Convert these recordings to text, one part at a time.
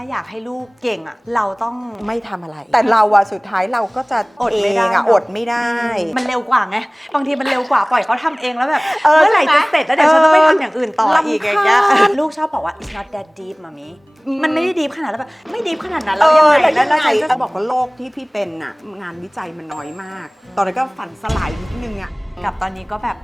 ถ้าอยากให้ลูกเก่งอะเราต้อง ไม่ทำอะไร แต่เราอะสุดท้ายเราก็จะอดไม่ได้เองอะเนอะอดไม่ได้ มันเร็วกว่าไง บางทีมันเร็วกว่าปล่อยเขาทำเองแล้วแบบเออเมื่อไหร่ใช่จะไหมเสร็จแล้วเดี๋ยวฉันต้องไปทำอย่างอื่นต่อรำคาญอีกอย่างเงี้ยลูกชอบบอกว่า it's not that deep มามีอืม มันไม่ได้ดีขนาดแล้วแบบไม่ดีขนาดนั้นเอแล้วยังอไงแล้วแล้วยังแล้วไงฉันจะจะบอกว่าโรคที่พี่เป็นน่ะงานวิจัยมันน้อยมาก ตอนนั้นก็ฝันสลายนิดนึงอะ กับตอนนี้ก็แบบ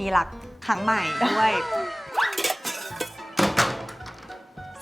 มีหลักครั้งใหม่ด้วย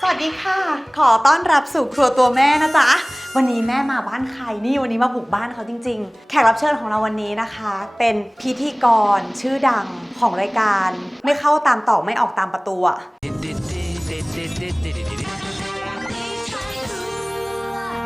สวัสดีค่ะ ขอต้อนรับสู่ครัวตัวแม่นะจ๊ะ วันนี้แม่มาบ้านใครนี่วันนี้มาบุกบ้านเขาจริง ๆ แขกรับเชิญของเราวันนี้นะคะ เป็นพิธีกรชื่อดังของรายการ ไม่เข้าตามตอกไม่ออกตามประตูอะ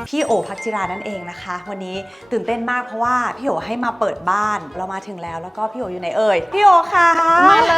พี่โอพักจิรานั่นเองนะคะ วันนี้ตื่นเต้นมากเพราะว่าพี่โอให้มาเปิดบ้านเรามาถึงแล้วแล้วก็พี่โออยู่ไหนเอ่ยพี่โอค่ะมาเล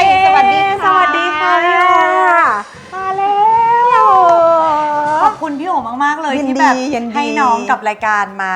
ยเย้สวัสดีค่ะสวัสดีค่ะพี่โอมาแล้วขอบ คุณพี่โอมาก ๆ เลยยินที่ดีแบบยินดี ให้น้องกับรายการมา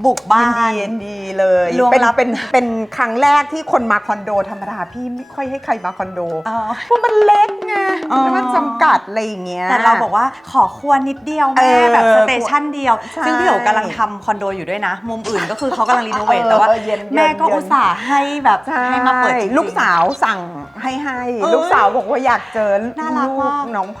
บุกบ้ายินดีน ยินดีเลยล่วงเป็นลับ เป็นเป็นครั้งแรกที่คนมาคอนโดธรรมดาพี่ไม่ค่อยให้ใครมาคอนโดอ๋อเพราะมันเล็กไงอ๋อ แล้วมันจำกัดอะไรอย่างเงี้ย แต่เราบอกว่าขอครัวนิดเดียวเอแม่อแบบสเตชันเดียว ใช่ซึ่งพี่โอกำลังทำคอนโดอยู่ด้วยนะ มุมอื่นก็คือเขากำลังรีโนเวทเออแต่ว่า เย็นๆ แม่ก็เย็นๆอุตส่าห์ให้แบบใช่ให้มาเปิดจริงๆ ลูกสาวสั่งให้ให้ เออลูกสาวบอกว่าอยากเจอน่ารักลูมาก น้องพ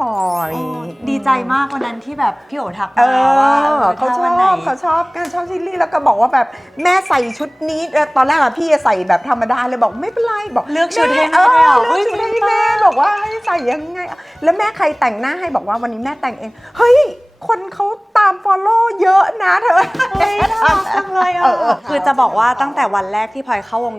ลอย โอ้ดีใจมากวันนั้นที่แบบพี่โอทักเอมาว่าอเขาชถ้อวันไหนบเขาชอบกันชอบชิลลี่แล้วก็บอกว่าแบบแม่ใส่ชุดนี้เออตอนแรกอะพี่ใส่แบบธรรมดาเลยบอกไม่เป็นไรบอกเลือกชุดให้เอแม่อเหรอเลือกชุดให้แม่บอกว่าให้ใส่ยังไง แล้วแม่ใครแต่งหน้าให้บอกว่าวันนี้แม่แต่งเองเฮ้ย คนเขาตามฟอลโล่เยอะนะเธอ เฮ้ยน่ารักจังเลยอะเออเออคือจะบอกว่าตั้งแต่วันแรกที่พลอยเข้าวง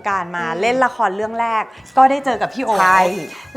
การมาเล่นละครเรื่องแรก ก็ได้เจอกับพี่โอใช่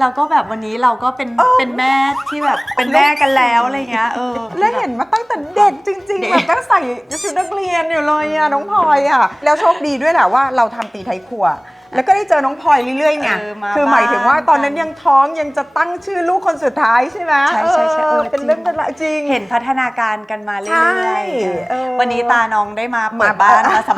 แล้วก็แบบวันนี้เราก็เป็นเป็นแม่ที่แบบเป็นแม่กันแล้วอะไรเงี้ยเออ แล้วเห็นมาตั้งแต่เด็กจริงเด็กๆแบบตั้งใส่ชุดนักเรียนอยู่เลยอะน้องพลอยอะแล้วโชคดีด้วยแหละว่าเราทำตีไทยครัว แล้วก็ได้เจอน้องพลอยเรื่อยๆไงเออมาคือหมายถึงว่าบ้านตอนนั้นยังท้องยังจะตั้งชื่อลูกคนสุดท้ายใช่ไหมใช่ใช่ใช่เออเป็นจริง เรื่องเป็นราวจริง เห็นพัฒนาการกันมาเรื่ใช่อยๆเออ วันนี้ตาน้องได้มาเปิดมาบ้านมาสัม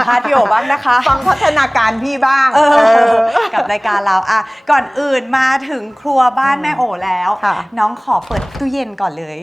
ภาษณ์พี่โอบ้างนะคะ ฟังพัฒนาการพี่บ้างเอเอออกับรายการเราอะก่อนอื่นมาถึงครัวบ้านแม่โอแล้ว ค่ะ น้องขอเปิดตู้เย็นก่อนเลย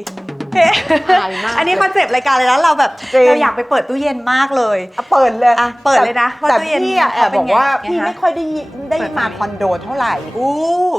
อายมากอันนี้คอนเซปต์รายการเลยนะเราแบบจริง เราอยากไปเปิดตู้เย็นมากเลยอะเปิดเลยอะเปิดเลยนะว่าแต่ตู้เย็นพี่อะแอบเขาเป็นบอกว่าไงพี่ไงฮะไม่ค่อยได้ยินได้เปิดมาตรงนี้คอนโดเท่าไหร่ อู้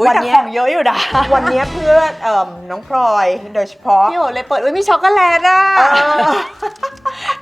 วัวันนเนี้นี้ย ของเยอะอยู่นะวันเนี้ยเพื่อเอิ่มน้องพลอยโดยเฉพาะพี่โอเลยเปิดอุ้ยมีช็อกโกแลตอะเออ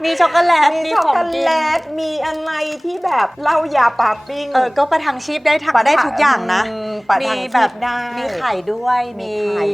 มีช็อกโกแลตมีช็อกขงโกนแลตมีอะไรที่แบบเหล้ายาปาปิ้งเออก็ประทังชีพได้ทักประทังได้ทุกอย่างนะอืมประทังมีชีพแบบได้ มีไข่ด้วยมีมีไข่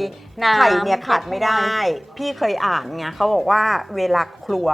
น้ำไข่เนี่ยขาดไม่ได้ พี่เคยอ่านไงเขาบอกว่าเวลาครัว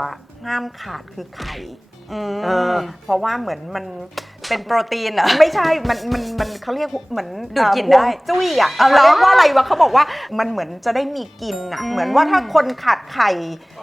ห้ามขาดคือไข่อืมเออเพราะว่าเหมือนมันเป็นโปรตีนเหรอไม่ใช่มันมันมันเขาเรียกเหมือนดูดกลิ่นเอ่อได้ฮวงจุ้ยอะเอาเขาเหรอเรียกว่าอะไรวะเขาบอกว่ามันเหมือนจะได้มีกินอะอืมเหมือนว่าถ้าคนขาดไข่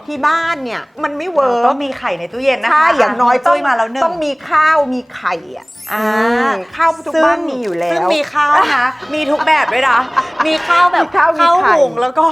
ที่บ้านเนี่ยมันไม่เวิร์ก็กมีไข่ในตู้เย็นนะคะใช่อย่างน้อยต้จุ้องยมาแล้วหนึ่งต้องมีข้าวมีไข่อะอ่าอืมข้าวทุกบ้านมีอยู่แล้ซึ่งวมีข้าวนะมีทุกแบบด้วยนะมีข้าวแบบมีข้าวมีข้าวไข่หุงแล้วก็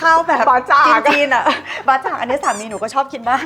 ข้าวแบบบาจากจีนๆอะบาจากอันนี้สามีหนูก็ชอบกินมาก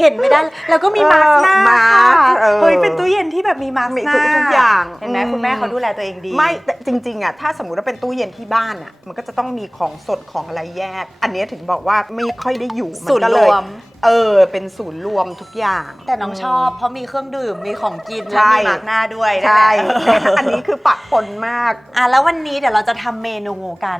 เห็นไม่ได้แล้วก็มีมาสก์หน้าเออมาสก์ค่ะเออเฮ้ยเป็นตู้เย็นที่แบบมีมาสก์มีหน้าทุกทุกอย่างเห็นไหมอืมคุณแม่เขาดูแลตัวเองดี ไม่แต่จริงๆอะถ้าสมมติว่าเป็นตู้เย็นที่บ้านอะมันก็จะต้องมีของสดของอะไรแยก อันเนี้ยถึงบอกว่าไม่ค่อยได้อยู่มัศูนย์ก็เลรยวม เออ เป็นศูนย์รวมทุกอย่าง แต่น้องชอบเพราะมีเครื่องดื่มมีของกินใช่แล้วมีมาร์กหน้าด้วยนั่นใช่ แหละ อันนี้คือปะปนมาก อะแล้ววันนี้เดี๋ยวเราจะทำเมนูกัน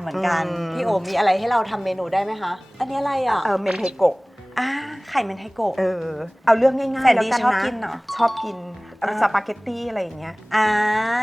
เหมือนกัน อืม พี่โอมีอะไรให้เราทำเมนูได้ไหมคะ อันนี้อะไรอะ เออเมนไทโกะ อ่าไข่เมนไทโกะ เออ เอาเรื่องง่ายแสๆนแล้วดีกันชอบนะกินเหรอชอบกินอ่า สปาเกตตี้อะไรอย่างเงี้ยอ่า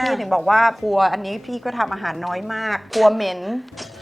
พี่ถึงบอกว่าครัวอันนี้พี่ก็ทำอาหารน้อยมากครัวเหม็น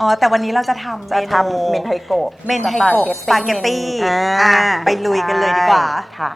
อ๋อ แต่วันนี้เราจะทำจะเมนูทำเมนไทโกะเมนไทโกะสปาเกตตี้อ่าอะไปลุยกันเลยดีกว่า ค่ะ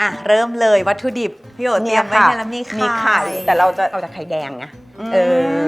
อะ เริ่มเลยวัตถุดิบ พี่โอเตรียมไว้ค่ะให้แล้วมีไข่ มีไข่แต่เราจะเอาจากไข่แดงไงอืม เอ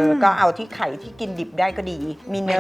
อ ก็เอาที่ไข่ที่กินดิบได้ก็ดี มีเน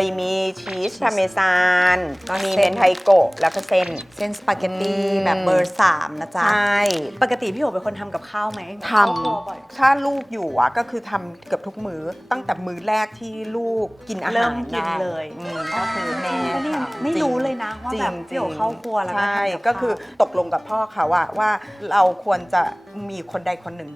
ย มีชีสพาเมซาน ก็เส้นมีเมนไทโกะแล้วก็เส้น เส้นสปาเกตตี้อืมแบบเบอร์สามนะจ๊ะ ใช่ ปกติพี่โอเป็นคนทำกับข้าวไหมทเข้าครัวบ่อยำถ้าลูกอยู่อะก็คือทำเกือบทุกมื้อ ตั้งแต่มื้อแรกที่ลูกกินอาหารเริ่มกินได้เลยอืมก็คือแม่ไม่ได้ทำไม่รู้เลยนะว่าจริแบบงพี่โอเข้าครัวแล้วก็ใช่ทำบก็คือข้าวตกลงกับพ่อเขาอะว่าเราควรจะมีคนใดคนหนึ่ง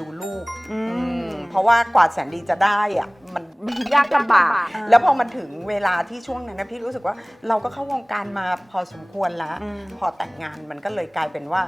ดูลูกอือืมมเพราะว่ากว่าว่าแสนดีจะได้อะมันมันยากลำบาก แล้วพอมันถึงเวลาที่ช่วงนั้นนะพี่รู้สึกว่าเราก็เข้าวงการมาพอสมควรแล้วอืมพอแต่งงานมันก็เลยกลายเป็นว่า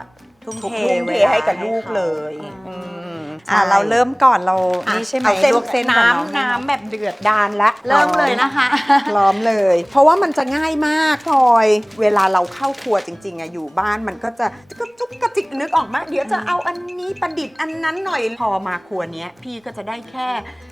ทุ่มทุกเททุ่มเวเทลาให้กับลูกให้เขาเลยอืม อืมอะใช่เราเริ่มก่อนเราอะนี่ใช่ไหมเอาเส้นลวกเส้นก่อนเอะน้ำน้ำแบบเดือดดานละเริ่มเลยนะคะพร้อมเลย เพราะว่ามันจะง่ายมากพลอยเวลาเราเข้าครัวจริงๆอะอยู่บ้านมันก็จะกระจุกกระจิกนึกออกมาเดี๋ยวจะเอาอันนี้ประดิษฐ์อันนั้นหน่อยพอมาครัวเนี้ยพี่ก็จะได้แค่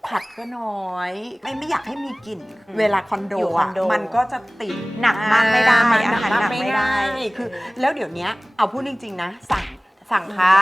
ผัดก็น้อย ไม่ไม่อยากให้มีกลิ่นอืมเวลาคอนโดอยู่คออะนโดมันก็จะติดหนักมากไม่ได้อ่อาหารหนักไม่ได้คือ แล้วเดี๋ยวเนี้ยเอาพูดจริงๆนะสั่ง สั่งค่ะ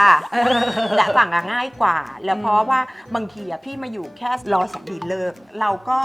แต่สั่งอะง่ายกว่า แล้วเพราะว่าบางทีอะพี่มาอยู่แค่รอสองดีเลิก เราก็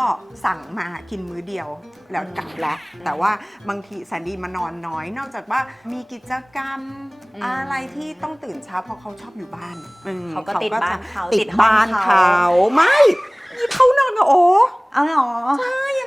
สั่งมากินมื้อเดียวแล้วกลับแล้ว แต่ว่าบางทีแสนดีมานอนน้อย นอกจากว่ามีกิจกรรมอืมอะไรที่ต้องตื่นเช้าเพราะเขาชอบอยู่บ้านอืมเขาก็ติดบ้านเขาติติดดห้องบ้านเขาเขาไม่นี่เขานอนกับโอเอาเหรอยัง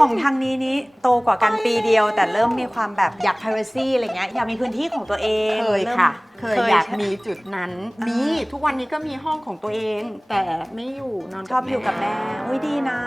ของทางนี้นี้โตกว่ากันปีเดียว แต่เริ่มมีความแบบอยาก privacy อะไรเงี้ยอยากมีพื้นที่ของตัวเองเคยริ่ม ค่ะ เคยอยากใช่มีจุดนั้นอ่ามี มีทุกวันนี้ก็มีห้องของตัวเอง แต่ไม่อยู่นอนชอบอยู่กับแม่ อุ้ยดีนะ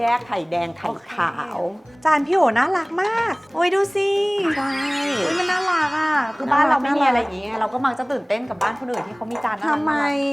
แยกไข่แดงไข่ขาว จานพี่โอน่ารักมาก โอ้ยดูสิใช่อุ้ยมันน่ารักอะ คือน่ารักบ้านเราไม่มีน่ารักอะไรอย่างเงี้ยเราก็มักจะตื่นเต้นกับบ้านคนอื่นที่เขามีจานน่ารักทำไม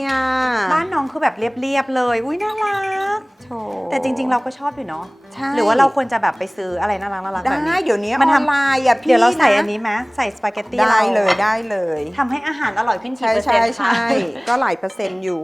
น่ารักอะ บ้านน้องคือแบบเรียบๆเลย อุ้ยน่ารักโถแต่จริง ๆ เราก็ชอบอยู่เนาะใช่หรือว่าเราควรจะแบบไปซื้ออะไรน่ารักน่ารักได้แบบนี้เดี๋ยวนี้มันอทำอนไลน์อะพี่เดี๋ยวเราใส่อันนะนี้ไหมใส่สปาเกตตี้ได้ราเลยได้เลยทำให้อาหารอร่อยขึ้นกี่ใช่เปอร์ใช่เซ็นต์คะใช่ก็หลายเปอร์เซ็นต์อยู่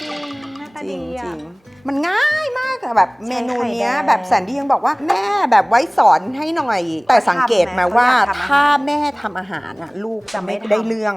จริงหน้าตาจริดีงอะจริง มันง่ายมากอะแบบเมนูเนี้ยไข่แดงแบบแสนดียังบอกว่าแม่แบบไว้สอนให้หน่อย แต่สังเกตมาว่าเขาอยากทำอาหารถ้าแม่ทำอาหารอะลูกจะไม่จะไม่ทำได้เรื่อง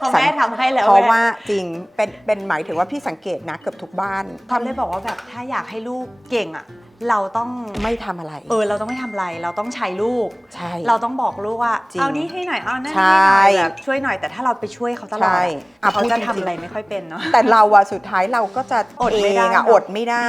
พอแม่ทำให้แล้วเพราะแม่ว่าจริงเป็นเป็นหมายถึงว่าพี่สังเกตนะเกือบทุกบ้านเขาเลยบอกว่าแบบถ้าอยากให้ลูกเก่งอะ เราต้องไม่ทำอะไร เออเราต้องไม่ทำอะไร เราต้องใช้ลูก ใช่ เราต้องบอกลูกว่าจริงเอานี่ให้หน่อยเอานั่นใช่ให้หน่อยแบบช่วยหน่อยแต่ถ้าเราไปช่วยเขาตลอดใช่อะอะเขาพูดจะจริงๆทำอะไรไม่ค่อยเป็นเนาะ แต่เราอะสุดท้ายเราก็จะอดไม่ได้เองอะเนอะ อดไม่ได้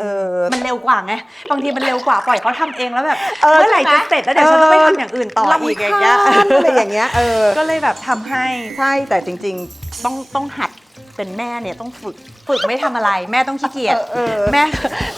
เออ มันเร็วกว่าไงบางทีมันเร็วกว่าปล่อยเขาทำเองแล้วแบบเออเมื่อไหร่ใช่จะไหมเสร็จแล้วเดี๋ยวฉันต้องไปทำอย่างอื่นต่อรำอีกอย่างเงี้ยคาญอะไรอย่างเงี้ยเออ ก็เลยแบบทำให้ ใช่แต่จริงๆ ต้องต้องหัด เป็นแม่เนี่ยต้องฝึกฝึกไม่ทำอะไร แม่ต้องขี้เกียจเออเออ แม่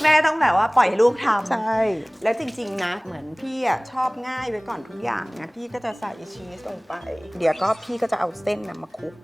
แม่ต้องแบบว่าปล่อยให้ลูกทำ ใช่ แล้วจริงๆนะ เหมือนพี่อะชอบง่ายไว้ก่อนทุกอย่างนะพี่ก็จะใส่ชีสลงไป เดี๋ยวก็พี่ก็จะเอาเส้นนะมาคลุก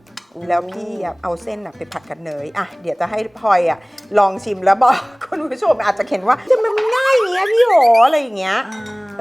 แล้วพี่อะเอาเส้นอะไปผัดกับเนยอะเดี๋ยวจะให้พลอยอะลองชิมแล้วบอก คุณผู้ชมอาจจะเห็นว่าจะมันง่ายอย่างเงี้ยพี่โหอะไรอย่างเงี้ย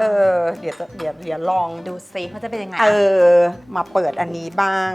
เออเดี๋ยวจะเดี๋ยวเดี๋ยวลองดูซิมันจะเป็นยังไงเออ มาเปิดอันนี้บ้าง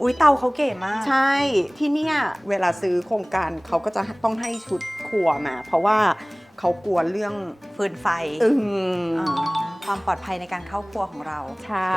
อุ้ยเตาเขาเก๋มาก ใช่ที่เนี่ยเวลาซื้อโครงการเขาก็จะต้องให้ชุดครัวมา เพราะว่าเขากลัวเรื่องฟืนไฟอึงอ่า ความปลอดภัยในการเข้าครัวของเรา ใช่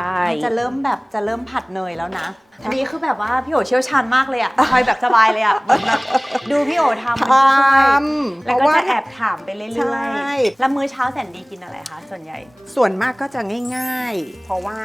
จะเริ่มแบบจะเริ่มผัดเนยแล้วนะ อันนี้คือแบบว่าพี่โอเชี่ยวชาญมากเลยอะคอยแบบสบายเลยอะเหมือนแบบดูพี่โอทำทมันช่วยำแล้วเพก็ราะว่าจะแอบถามไปเรื่ใช่ อยๆ แล้วมื้อเช้าแสนดีกินอะไรคะส่วนใหญ่ ส่วนมากก็จะง่ายๆ เพราะว่า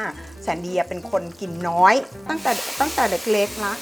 แสนดีเป็นคนกินน้อย ตั้งแต่ตั้งแต่เล็กๆละ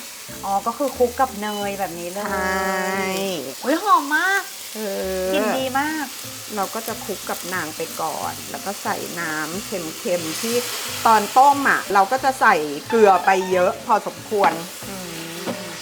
อ๋อ ก็คือคลุกกับเนยแบบนี้เลยใช่อุ้ยหอมมากเออ กลินดีมาก เราก็จะคลุกกับนางไปก่อน แล้วก็ใส่น้ำเค็มๆที่ตอนต้มอะเราก็จะใส่เกลือไปเยอะพอสมควร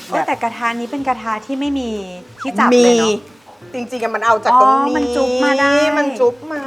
โอ้แต่กระทะนี้เป็นกระทะที่ไม่มีที่จับเลยเนาะจริงๆอะมันเอาจากตรงอ๋อนี้มันจุ๊บมาได้มันจุ๊บมา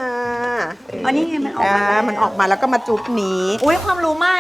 อ๋อนี่ไงมันออกมาแล้วมันออกมาแล้วก็มาจุ๊บนี้ อุ้ยความรู้ใหม่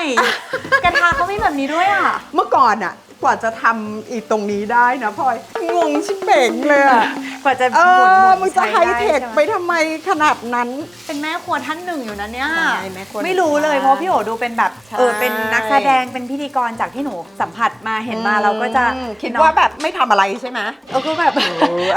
กระทะเขาไม่แบบนี้ด้วยอะ เมื่อก่อนอะ กว่าจะทำอีตรงนี้ได้นะพลอย งงชิบเป่งเลยอะกว่าจะเอหมุนหอมุนมึงจะไฮใช้ด้เทคใช่หมไปทำไมขนาดนั้น เป็นแม่ครัวท่านหนึ่งอยู่นะเนี่ยใช่แม่ครัวไม่รู้เลยหนึ่งเพราะพี่โอดูเป็นแบบใช่ เออเป็นนักแสดงเป็นพิธีกรจากที่หนูสัมผัสมาเห็นมาอืเราก็จะคิดเนะว่าแบบไม่ทำอะไรใช่ไหมเออก็แบบอ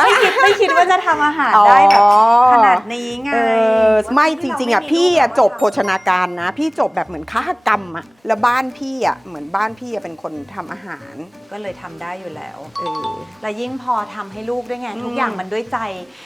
ไม่คิดไม่คิดว่าจะทำอาหารได้แบบขนาดนี้ไงเออไม่จริง ๆอะที่พี่เราอะไม่รู้จบโภชนาการนะ พี่จบแบบเหมือนค้ากรรมอะแล้วบ้านพี่อะเหมือนบ้านพี่อะเป็นคนทำอาหารก็เลยทำได้อยู่แล้วเออแล้วยิ่งพอทำให้ลูกด้วยไงอืมทุกอย่างมันด้วยใจ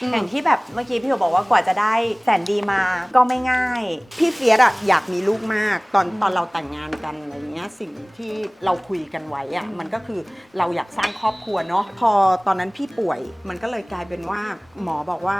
อืมอย่างที่แบบเมื่อกี้พี่โอบอกว่ากว่าจะได้แสนดีมาก็ไม่ง่าย พี่เฟียสอะอยากมีลูกมากตอนตอนเราแต่งงานกันอะไรเงี้ยสิ่งที่เราคุยกันไว้อะมันก็คือเราอยากสร้างครอบครัวเนาะพอตอนนั้นพี่ป่วย มันก็เลยกลายเป็นว่าหมอบอกว่า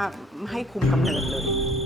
ให้คุมกำเนิดเลยอืม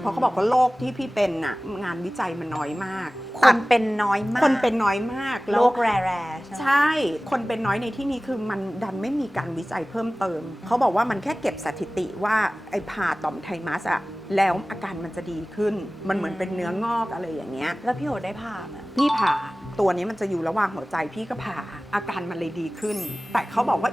เพราะเขาบอกว่าโรคที่พี่เป็นน่ะงานวิจัยมันน้อยมากคนเป็นน้อยมากคนเป็นน้อยมากโรแล้วคแร่ๆใช่ไหม ใช่ คนเป็นน้อยในที่นี้คือมันดันไม่มีการวิจัยเพิ่มเติม เขาบอกว่ามันแค่เก็บสถิติว่าไอ้ผ่าต่อมไทมัสอะแล้วอาการมันจะดีขึ้น มันเหมือนเป็นเนื้องอกอะไรอย่างเงี้ย แล้วพี่โอได้ผ่าไหม พี่ผ่าตัวนี้มันจะอยู่ระหว่างหัวใจพี่ก็ผ่าอาการมันเลยดีขึ้น แต่เขาบอกว่า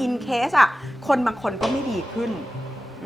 อินเคสอะคนบางคนก็ไม่ดีขึ้น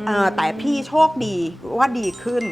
เออแต่พี่โชคดีว่าดีขึ้น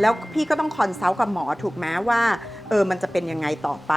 แล้วพี่ก็ต้องคอนซัลท์กับหมอถูกไหมว่าเออมันจะเป็นยังไงต่อไป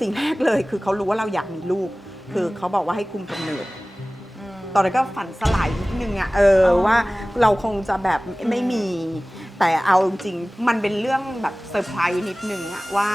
สิ่งแรกเลยคือเขารู้ว่าเราอยากมีลูก คือเขาบอกว่าให้คุมกำเนิดตอนนั้นก็ฝันสลายนิดนึงอะเอออ๋อว่าเราคงจะแบบไม่มี แต่เอาจริงๆมันเป็นเรื่องแบบเซอร์ไพรส์นิดนึงอะว่า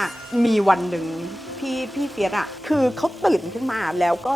มีวันหนึ่งพี่พี่เฟียสอะคือเขาตื่นขึ้นมาแล้วก็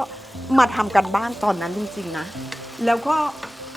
มาทำกันบ้านตอนนั้นจริง ๆ นะ แล้วก็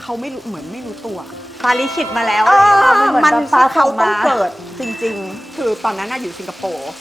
เขาไม่รู้เหมือนไม่รู้ตัว ฟ้าลิขิตมาแล้วเออเหมันแบบฟ้าเขาส่ต้องมาเกิดจริงๆคือตอนนั้นน่ะอยู่สิงคโปร์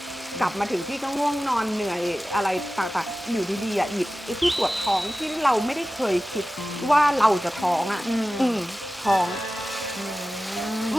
กลับมาถึงพี่ก็ง่วงนอนเหนื่อยอะไรต่างๆ อยู่ดีๆอะหยิบไอ้ที่ตรวจท้องที่เราไม่ได้เคยคิดว่าเราจะท้องอะ อืม อืมท้อง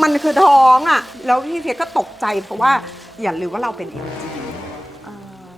มันคือท้องอะ แล้วพี่เฟียสก็ตกใจเพราะว่าอย่าลืมว่าเราเป็น MG อ่า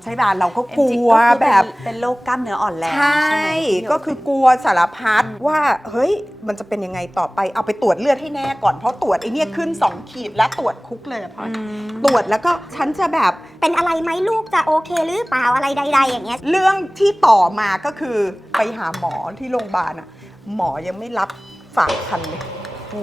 ใช่ป่ะเราก็กลัจริงวๆก็คือแบบเป็นเป็นโรคกล้ามเนื้ออ่อนแรงใช่ไหมพี่โก็คือกลัวสารพัดว่าเฮ้ยมันจะเป็นยังไงต่อไปเอาไปตรวจเลือดให้แน่ก่อนเพราะตรวจไอ้เนี่ยขึ้น 2 ขีดแล้วตรวจคุกเลยอะพลอยอืมตรวจแล้วก็ฉันจะแบบเป็นอะไรไหมลูกจะโอเคหรือเปล่าอะไรใด ๆ อย่างเงี้ยเรื่องที่ต่อมาก็คือไปหาหมอที่โรงพยาบาลอะหมอยังไม่รับฝากคันเลยโอ้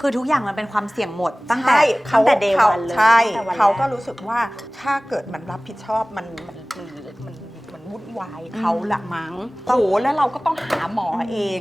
คือทุกอย่างมันเป็นความเสี่ยงหมด ตั้งแต่ใช่ตั้งแต่เดขาวันเลยใช่ตั้งแต่วันแรเขาก็รู้สึกว่าถ้าเกิดมันรับผิดชอบมันมันมันมันมันวุ่นวายเขาละมั้งโหแล้วเราก็ต้องหาหมอเอง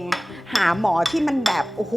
หาหมอที่มันแบบโอ้โห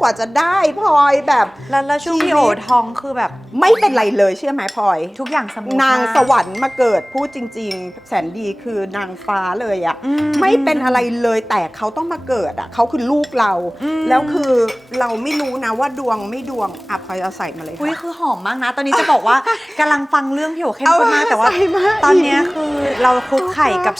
กว่าจะได้พลอยแบบแล้วแล้วช่วงชีวิตพี่โอท้องคือแบบ ไม่เป็นไรเลยเชื่อไหมพลอย ทุกอย่างสมูทนางมกสวรรค์มาเกิดพูดจริง ๆ แสนดีคือนางฟ้าเลยอะอืไม่เป็นอะไรเลยแต่เขาต้องมาเกิดอะเขาคือลูกเราอืมแล้วคือเราไม่รู้นะว่าดวงไม่ดวงอะพลอยเอาใส่มาเลยอุ้ยค่ะคือหอมมากนะ ตอนนี้จะบอกว่ากำลังฟังเรื่องพี่โอเข้มข้นมากเอาแต่ว่าใส่มาตอนเนี้ยคือเราคลุกไข่กับ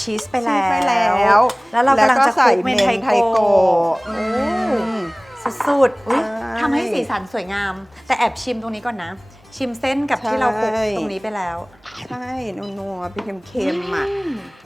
ชีสไปแล้ชีวสไปแล้วแล้วเรากำลังจะคลุกเมนไทโกอืโอ้มสุดๆอุ๊ยใช่ทำให้สีสันสวยงาม แต่แอบชิมตรงนี้ก่อนนะ ชิมเส้นกับที่เราคลุกใช่ตรงนี้ไปแล้ว ใช่นัวๆเป็นเค็มๆอะ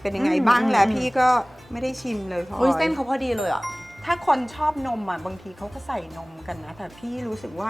เป็นยังไงอืมบ้างแล้วอืมพี่ก็ไม่ได้ชิมเลยพลออุ้ยยเส้นเขาพอดีเลยอะถ้าคนชอบนมอะบางทีเขาก็ใส่นมกันนะ แต่พี่รู้สึกว่า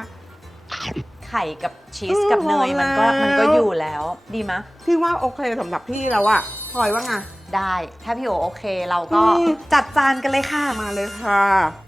ไข่กับชีสอืมกับเนยมันก็พอแล้วมันก็อยู่แล้วดีมะพี่ว่าโอเคสำหรับพี่แล้วอะพลอยว่าไง ได้ ถ้าพี่โอโอเคเราก็ อืมจัดจานกันเลยค่ะมาเลยค่ะ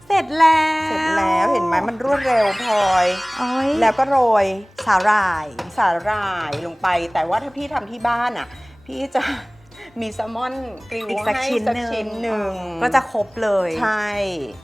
เสร็จแล้วเสร็จแล้วเห็นไหมมันรวดเร็วพลอย โอ้ยแล้วก็โรยสาหร่ายสาหร่ายลงไป แต่ว่าถ้าพี่ทำที่บ้านอะพี่จะ มีแซลมอนกริวอีกสักให้ชิ้นสักหนึ่งชิ้นหนึ่งก็จะครบเลยใช่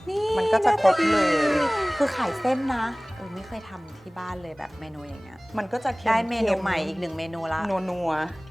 นี่มันก็จะครบเลย คือขายเส้นนะเออไม่เคยทำที่บ้านเลยแบบเมนูอย่างเงี้ย มันก็จะค็ได้เมนูค็ใหม่อีกหนึ่งเมนูละ นัวนัวอื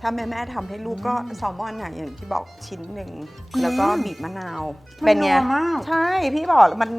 ถ้าแม่แม่ๆทำให้ลูกก็อืมแซลมอนอะอย่างที่บอกชิ้นหนึ่งแล้วก็อืมบีบมะนาว มันเป็นไงนัวมาก ใช่พี่บอกแล้วมัน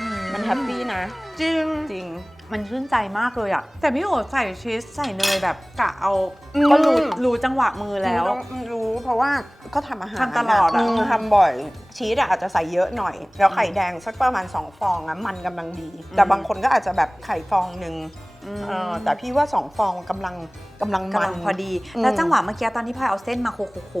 อืมันแฮปปี้นะ จริง จริง มันชื่นใจมากเลยอะแต่พี่โอใส่ชีสใส่เนยแบบกะเอาอืม ก็รู้รู้จังหวะมือแล้วรู้รู้เพราะว่าก็ทำอาหารทำตลอดอะ มทำบ่อย ชีสอะอาจจะใส่เยอะหน่อย แล้วไข่แดงสักประมาณ 2 ฟองอะมันกำลังดี แต่บางคนก็อาจจะแบบไข่ฟองหนึ่งอืม เออแต่พี่ว่า2ฟองกำลังกำลังกำมัลัน งพอดี อืมแล้วจังหวะเมื่อกี้ตอนที่พลอยเอาเส้นมาคลุ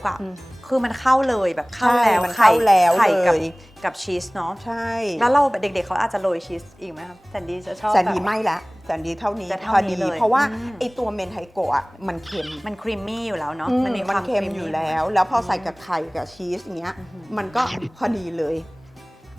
กๆๆอะอืมคือมันเข้าเลยแบบเข้าใช่แล้วมันเข้าแล้วไข่กับเลย กับชีสเนาะใช่แล้วเราเด็กๆเขาอาจจะโรยชีสอีกไหมครับแซนดี้จะชอบ แสนดีแบบไม่ละแสนดีเท่านี้จะเท่าพอนี้ดี เลยเพราะว่าอืม ไอตัวเมนไทโกะอะมันเค็ม มันครีมมี่อยู่แล้วเนาะอืมันมีความ เค็มอยู่แล้ว แล้วพอใส่กับไข่กับชีสอย่างเงี้ยอื้อหือมันก็พอดีเลย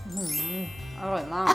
อื้อหือ อร่อยมาก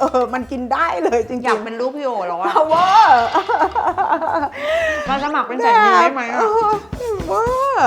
เออมันกินได้เลยจริงๆอยากเป็นลูกพี่โอแล้วอะเพราะว่ามาสมัครเป็นแสนดีได้ไหมอะว่า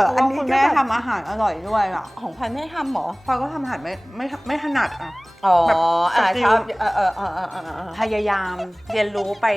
เพราะว่าคุณแม่ทำอาหารอร่อยด้วยอะของพันไม่ทำหรอพลอยก็ทำอาหารไม่ไม่ไม่ถนัดอะ อ๋อแบบอ่าสติลชอบเออเออเออเออเออเออ พยายามเรียนรู้ไป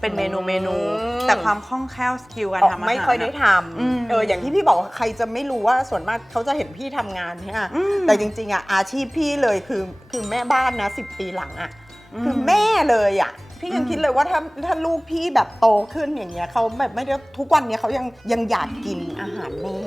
เป็นเมนูเมนู อืม แต่ความคล่องแคล่วสกิลการอ๋อทำอาหาร ไม่ค่อยได้ทอืมำเอออย่างที่พี่บอกว่าใครจะไม่รู้ว่าส่วนมากเขาจะเห็นพี่ทำงานเนี่ยอืม แต่จริง ๆอะอาชีพพี่เลยคือคือแม่บ้านนะสิปีหลังอะอืมคือแม่เลยอะ พี่ยังอืมคิดเลยว่าถ้าถ้าลูกพี่แบบโตขึ้นอย่างเงี้ยเขาแบบไม่ได้ทุกวันเนี้ยเขายังยังอยากกินอาหารแม่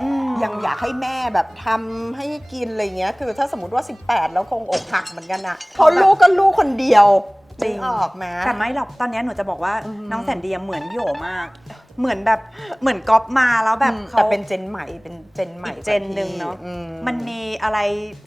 อืมยังอยากให้แม่แบบทำให้กินอะไรเงี้ยคือถ้าสมมติว่า 18 แล้วคงอกหักเหมือนกันอะเพราะลูกก็ลูกคนเดียวจริงนึกออกไหมาแต่ไม่หรอกตอนเนี้ยหนูจะบอกว่าอืมน้องแสนดีอะเหมือนโยมาก เหมือนแบบเหมือนก๊อปมาแล้วแบบเขา แต่เป็นเจนใหม่เป็นเจนใหม่อีกเจนหนึ่งเนอะ อื มันมีอะไร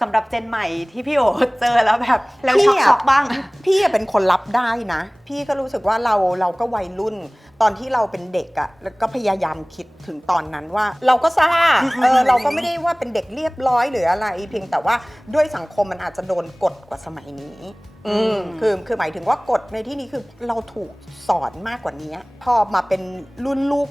สำหรับเจนใหม่ที่พี่โอเจอแล้วแบบ แล้วพี่ช็อกอะช็อกบ้าง พี่อะเป็นคนรับได้นะ พี่ก็รู้สึกว่าเราเราก็วัยรุ่น ตอนที่เราเป็นเด็กอะแล้วก็พยายามคิดถึงตอนนั้นว่า เราก็ซ่าอืมเอออืมเราก็ไม่ได้ว่าเป็นเด็กเรียบร้อยหรืออะไร เพียงแต่ว่าด้วยสังคมมันอาจจะโดนกดกว่าสมัยนี้อืมคือคือหมายถึงว่ากฎในที่นี้คือเราถูกสอนมากกว่านี้ พอมาเป็นรุ่นลูก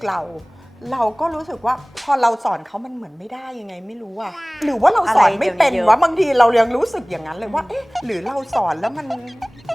เรา เราก็รู้สึกว่าพอเราสอนเขามันเหมือนไม่ได้ยังไงไม่รู้อะหรือว่าเราสอนไม่เป็นอะไรเดี๋ยวนี้เยอะ วะบางทีเรายังรู้สึกอย่างนั้นเลยว่าเอ๊ะหรือเราสอนแล้วมัน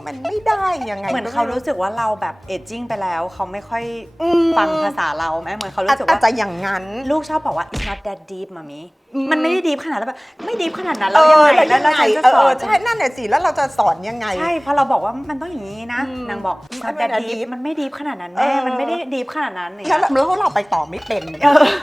มันไม่ได้ยังไงเหมือนก็เขาไรู้สึกว่าเราแบบเอจจิ้งไปแล้วเขาไม่ค่อยอืมฟังภาษาเราไหมเหมือนเขารู้สึกอาจว่า จะอย่างนั้น ลูกชอบบอกว่า it's not that deep มามีอื มมันไม่ได้ดีฟขนาดนั้นแบบไม่ดีฟขนาดนั้นแล้วยังไงแล้วเราจะเอสออนใช่นั่นแหละสิแล้วเราจะสอนยังไง ใช่เพราะเราบอกว่ามันต้องอย่างนี้นะอืมนางบอก it's not ไม่ that ได้ deep deep มันไม่ดีฟขนาดนั้นเอแม่อมันไม่ได้ดีฟขนาดนั้นเนี่ยแล้วแล้วเราไปต่อไม่เป็น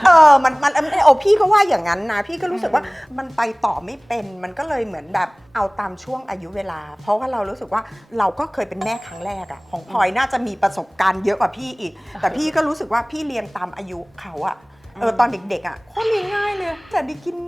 เออมันมันโอ้พี่ก็ว่าอย่างนั้นนะ พี่ก็รู้สึกว่ามันไปต่อไม่เป็น มันก็เลยเหมือนแบบเอาตามช่วงอายุเวลา เพราะว่าเรารู้สึกว่าเราก็เคยเป็นแม่ครั้งแรกอะของพลอยน่าจะมีประสบการณ์เยอะกว่าพี่อีก แต่พี่ก็รู้สึกว่าพี่เรียนตามอายุเขาอะ เออตอนเด็กๆอะโคตรเลี้ยงง่ายเลยแต่ดีกินง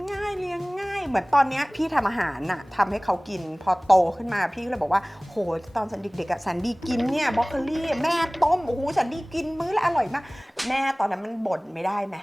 ่าย เลี้ยงง่ายเหมือนตอนเนี้ยพี่ทำอาหารน่ะทำให้เขากินพอโตขึ้นมาพี่ก็เลยบอกว่าโหตอนฉันเด็กๆอะสันดีกินเนี่ยบรอกโคลี่แม่ต้มโอ้โหสันดีกินมื้อละอร่อยมากแม่ตอนนั้นมันบ่นไม่ได้ไหม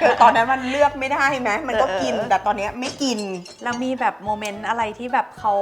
คือตอนนั้นมันเลือกไม่ได้ไหมมันก็กินเออแต่ตอนเนี้ยไม่กินแล้วมีแบบโมเมนต์อะไรที่แบบเขา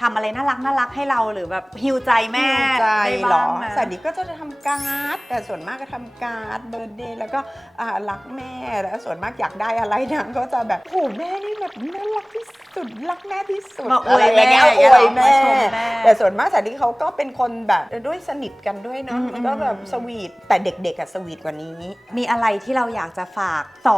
ทำอะไรน่ารักน่ารักให้เราหรือแบบฮิวใจแม่ใจได้เหรบ้าองไหมสันดีก็จะทำการ์ดแต่ส่วนมากก็ทำการ์ดเบ r ร์ d เดย์แล้วก็อ่ารักแม่แล้วส่วนมากอยากได้อะไรนางก็จะแบบโอ้แม่นี่แบบน่ารักที่สุดรักแม่ที่สุดมาอวยแม่ะไรอย่างเงี้ยอวยแม่ มาชมแม่ แต่ส่วนมากสันดีเขาก็เป็นคนแบบด้วยสนิทกันด้วยเนาะอืม มันก็แบบสวีทแต่เด็กๆอะสวีทกว่านี้ มีอะไรที่เราอยากจะฝากส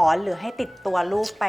อนหรือให้ติดตัวลูกไป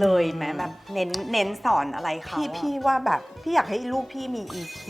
เลยไหมแบบเน้นเน้นสอนอะไรเขาพี่อะ พี่ว่าแบบพี่อยากให้ลูกพี่มี EQ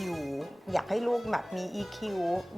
อยากให้ลูกแบบมี EQ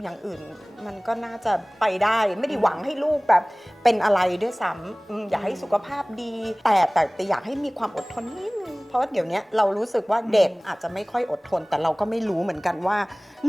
อย่างอื่น มันก็น่าจะไปได้ไม่ได้หวังให้ลูกแบบเป็นอะไรด้วยซ้ำอืมอยากให้สุขภาพดี แต่แต่แต่อยากให้มีความอดทนนิดนึงเพ ราะเดี๋ยวนี้เรารู้สึกว่าเด็กอาจจะไม่ค่อยอดทน แต่เราก็ไม่รู้เหมือนกันว่า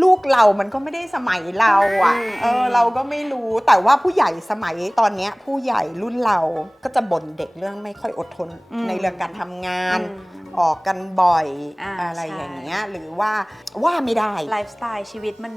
ลูกเรามันก็ไม่ได้สมัยเราอะอืมเออเราก็ไม่รู้แต่ว่าผู้ใหญ่สมัยตอนเนี้ยผู้ใหญ่รุ่นเราก็จะบ่นเด็กเรื่องไม่ค่อยอดทนอืมในเรื่องการทำงานอืมออกกันบ่อยอ่าอะไรใช่อย่างเงี้ยหรือว่าว่าไม่ได้ไลฟ์สไตล์ชีวิตมัน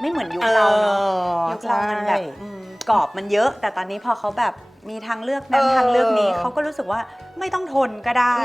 ไม่เหมือนยุคเราเนาะออยุคเรามันแบบใช่อืมกรอบมันเยอะ แต่ตอนนี้พอเขาแบบมีทางเลือกนั้นเออทางเลือกนี้เขาก็รู้สึกว่าไม่ต้องทนก็ได้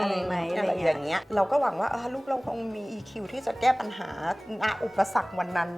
อะไรไหมอะอะไรไรเงี้อยย่างเงี้ยเราก็หวังว่าเออลูกเราคงมี EQ ที่จะแก้ปัญหาณอุปสรรควันนั้น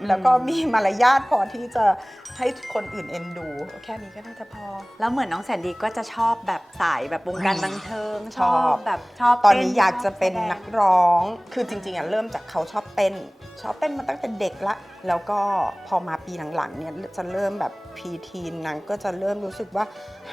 อืมแล้วก็มีมารยาทพอที่จะให้คนอื่นเอ็นดู แค่นี้ก็น่าจะพอ แล้วเหมือนน้องแสนดีก็จะชอบแบบสายแบบวงการอืมบันเทิงชอบแบบชอบตอนเนี้อยากจะเป็นชอบแสดงนักร้อง คือจริงๆอะเริ่มจากเขาชอบเต้นชอบเต้นมาตั้งแต่เด็กละ แล้วก็พอมาปีหลังๆเนี่ยจะเริ่มแบบพีทีนนางก็จะเริ่มรู้สึกว่า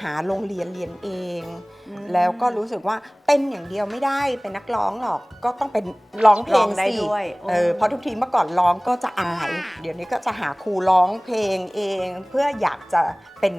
หาโรงเรียนเรียนเองอืม แล้วก็รู้สึกว่าเต้นอย่างเดียวไม่ได้เป็นนักร้องหรอกก็ต้องเป็นร้องเพลร้องงได้สิด้วยเออเพราะทุกทีเมื่อก่อนร้องก็จะอาย เดี๋ยวนี้ก็จะหาครูร้องเพลงเอง เพื่ออยากจะเป็น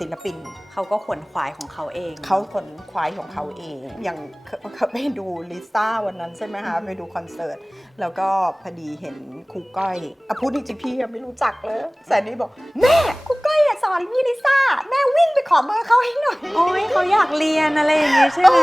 ศิลปินเขาก็ขวนขวายของเขาเอง เขาขนควายของเขาเอง อย่างเคเขาไปดูลิซ่าวันนั้นใช่ไหมคะไปดูคอนเสิร์ต แล้วก็พอดีเห็นครูก้อยอะพูดจริงๆพี่ยังไม่รู้จักเลยแสนนี่บอกแม่ครูก้อยอะสอนพี่ลิซ่าแม่วิ่งไปขอเบอร์เขาให้หน่อยโอ้ยเขาอยากเรียนียนอะไรอย่างงี้ใช่ไหม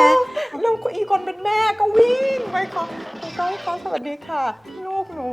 แล้วอีกคนเป็นแม่ก็วิ่งไปเขาไปเขาสวัสดีค่ะ ลูกหนู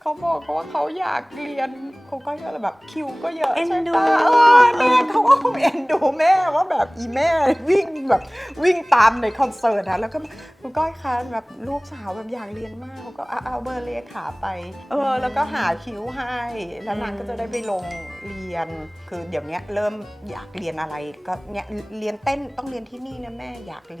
เขาบอกว่าเขาอยากเรียนครูก้อยก็เลยแบบคิวก็เยอะเอ็นใช่ดู ปะเออแม่เขาก็คงเอ็นดูแม่ว่าแบบอีแม่วิ่งแบบวิ่งตามในคอนเสิร์ตอะแล้วก็ครูก้อยคะแบบลูกสาวแบบอยากเรียนมากเขาก็เอาเอาเบอร์เลขาไป เออ แล้วก็หาคิวให้แล้วนางก็จะได้ไปลงเรียน คือเดี๋ยวเนี้ยเริ่มอยากเรียนอะไรก็เนี่ยเรียนเต้นต้องเรียนที่นี่นะแม่อยากเ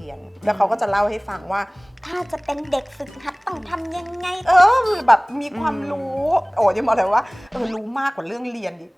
รียน แล้วเขาก็จะเล่าให้ฟังว่า ถ้าจะเป็นเด็กฝึกหัดต้องทำยังไง เออแบบมีความรู้ โอ้ยจะบอกเลยว่าเออรู้มากกว่าเรื่องเรียนอีก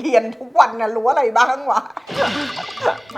เรียนทุกวันนะรู้อะไรบ้างวะ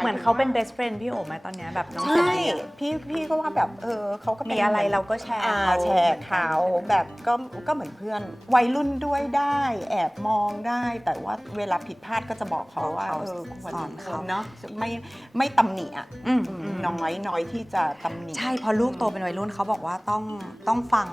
เหมือนเขาเป็น best friend พี่โอไหมตอนเนี้ยแบบน้องใช่เซนดี้อะพี่พี่ก็ว่าแบบเออเขาก็เป็นมีอะไรหนเราก็แชร์อ่าเขาแชร์เขาแบบก็ก็เหมือนเพื่อน วัยรุ่นด้วยได้ แอบมองได้ แต่ว่าเวลาผิดพลาดก็จะบอกเขาว่าเออควรสอนเขา เนาะไม่ไม่ตำหนิอะอืมอืมอืมน้อยน้อยที่จะตำหนิ ใช่พอลูกโตเป็นวัยรุ่นเขาบอกว่าต้องต้องฟัง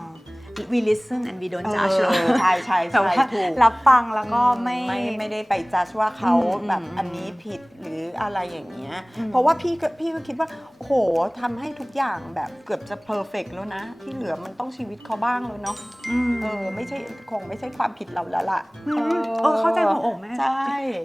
we listen and we don't เอ judge อใช่ใช่แต่ใช่ว่าถูกรับฟังแล้วก็ไม่ ไม่ไม่ได้ไปจัดว่าเขาอืมแบบอืมอันนี้ผิดหรืออะไรอย่างเงี้ยอืมเพราะว่าพี่ก็พี่ก็คิดว่าโหทำให้ทุกอย่างแบบเกือบจะเพอร์เฟกแล้วนะ ที่เหลือมันต้องชีวิตเขาบ้างเลยเนาะอืมเออไม่ใช่คงไม่ใช่ความผิดเราแล้วล่ะอืมเออเข้าใจหัวอกแม่ใช่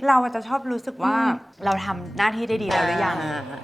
เราอาจจะชอบรู้สึกว่าอืม เราทำหน้าที่ได้ดีแล้วหรือยังา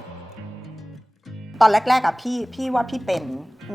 ตอนแรกๆอะพี่พี่ว่าพี่เป็น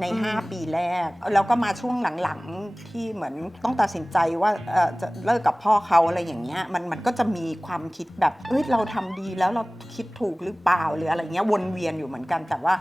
ในอืม5ปีแรก แล้วก็มาช่วงหลังๆที่เหมือนต้องตัดสินใจว่าเอ่อจะเลิกกับพ่อเขาอะไรอย่างเงี้ยมันมันก็จะมีความคิดแบบเอ้ยเราทำดีแล้วเราคิดถูกหรือเปล่าหรืออะไรเงี้ยวนเวียนอยู่เหมือนกันแต่ว่า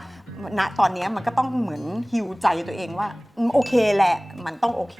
ณตอนเนี้ยมันก็ต้องเหมือนฮิวใจตัวเองว่าอืมโอเคแหละ มันต้องโอเค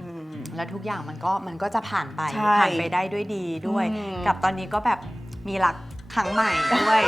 อืมแล้วทุกอย่างมันก็มันก็จะผ่านไปใช่ผ่านไปได้ด้วยดีด้วยอืมกับตอนนี้ก็แบบมีหลัก ครั้งใหม่ด้วย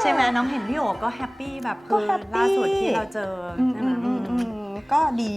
ใช่ไหมน้องเห็นพี่โอก็แฮปปี้แบบคือล่าสุดที่เราเจออืมใช่ไหมอืมอืมอืมก็ดี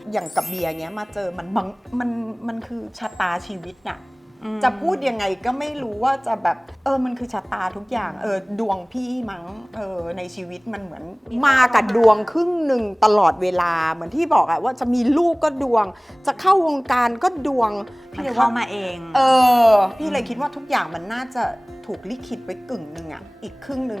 อย่างกับเบียร์เงี้ยมาเจอมันบังมันมันคือชะตาชีวิตน่ะ อืม จะพูดยังไงก็ไม่รู้ว่าจะแบบ เออมันคือชะตาทุกอย่างเออดวงพี่มั้งเออในชีวิตมันเหมือน มากับดวงครึ่งหนึ่งตลอดเวลาเหมือนที่บอกอะว่าจะมีลูกก็ดวง จะเข้าวงการก็ดวงมันเลยเข้าว่ามาเอง เออ พี่เลยคิดว่าทุกอย่างมันน่าจะถูกลิขิตไว้กึ่งหนึ่งอะอีกครึ่งหนึ่ง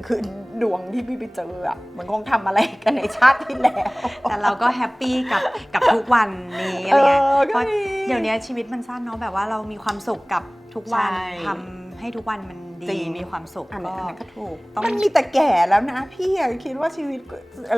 คือดวงที่พี่ไปเจออะมันคงทำอะไรกันในชาติที่แล้วแต่เราก็แฮปปี้กับกับทุกวันนี้อะไรเงี้ยเออก็เพราะดีเดี๋ยวนี้ชีวิตมันสั้นเนาะแบบว่าเรามีความสุขกับทุกวันใช่ทำให้ทุกวันมันจริดีงมีความสุขอันก็นั้นอันนั้นก็ถูกต้องมันมีแต่แก่แล้วนะพี่อะคิดว่าชีวิต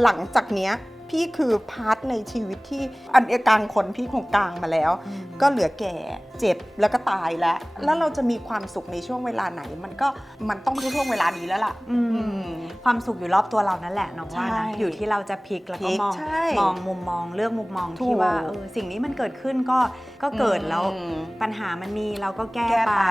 หลังจากเนี้ย พี่คือพาร์ทในชีวิตที่อันกลางคนพี่คงกลางมาแล้วอืมก็เหลือแก่เจ็บแล้วก็ตายแล้ว แล้วเราจะมีความสุขในช่วงเวลาไหน มันก็มันต้องช่วงเวลานี้แล้วล่ะอืมอืมความสุขอยู่รอบตัวเรานั่นแหละน้องว่าใช่นะอยู่ที่เราจะพลิกแล้วพลิก็กมองใช่มองมุมมองเลือกมุมมองถูที่กว่าเออสิ่งนี้มันเกิดขึ้นก็ก็เกิดแล้วอืมปัญหามันมีเราก็แก้แก้ไปไป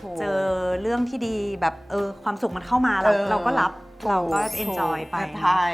ถูกเจอเรื่องที่ดีแบบเออความสุขมันเข้ามาเราเออเราก็รับถูเราก็ถูเอนจอยไปใช่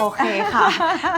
โอเคค่ะ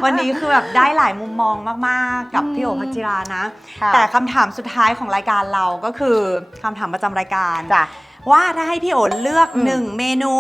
วันนี้คือแบบได้หลายมุมมองมากๆ กับอืมพี่โอพัชจิรานะ ค่ะแต่คำถามสุดท้ายของรายการเราก็คือคำถามประจำรายการ จ้ะ ว่าถ้าให้พี่โอเลือกอืม หนึ่งเมนู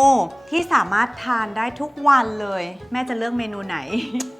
ที่สามารถทานได้ทุกวันเลย แม่จะเลือกเมนูไหน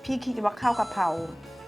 พี่คิดว่าข้าวกะเพรา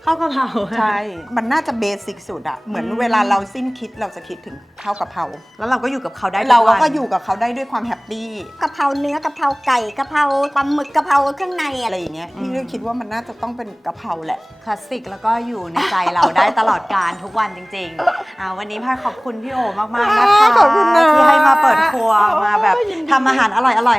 ข้าวกะเพราใช่ มันน่าจะเบสิกสุดอะเหมือนอืมเวลาเราสิ้นคิดเราจะคิดถึงข้าวกะเพรา แล้วเราก็อยู่กับเขาได้ทุเราวันก็อยู่กับเขาได้ด้วยความแฮปปี้กะเพราเนื้อกะเพราไก่กะเพราปลาหมึกกะเพราเครื่องในอะอะไรอย่างเงี้ยพี่ก็คิดว่ามันน่าจะต้องเป็นกะเพราแหละ คลาสสิกแล้วก็อยู่ในใจเราได้ตลอดการทุกวันจริงๆอ่าวันนี้พายขอบคุณพี่โอมากๆนะคะขอบคุณนะที่ให้มา เปิดครัวมาแบบยินดีทำอาหารอร่อย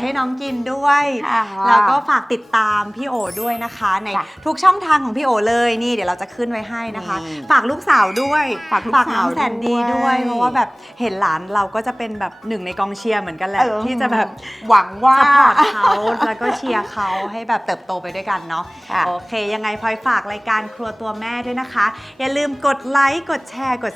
ๆให้น้องกินด้วยค่ะแล้วก็ฝากติดตามพี่โอด้วยนะคะ ในจ้ะทุกช่องทางของพี่โอเลยนี่เดี๋ยวเราจะขึ้นไว้ให้นะคะนี่ฝากลูกสาวด้วยฝากลูกสาวน้องแสนดีด้วยด้วย เพราะว่าแบบเห็นหลานเราก็จะเป็นแบบหนึ่งในกองเชียร์เหมือนกันแหละเออที่จะแบบหวังว่าสปอร์ตเขาแล้วก็เชียร์เขาให้แบบเติบโตไปด้วยกันเนาะค่ะโอเค ยังไงพลอยฝากรายการครัวตัวแม่ด้วยนะคะ อย่าลืมกดไลค์กดแชร์กด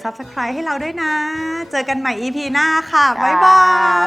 Subscribe ให้เราด้วยนะ เจอกันใหม่ EP หน้าค่ะ บ๊ายบายสวัสดีค่ะ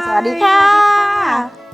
สวัสดีค่ะ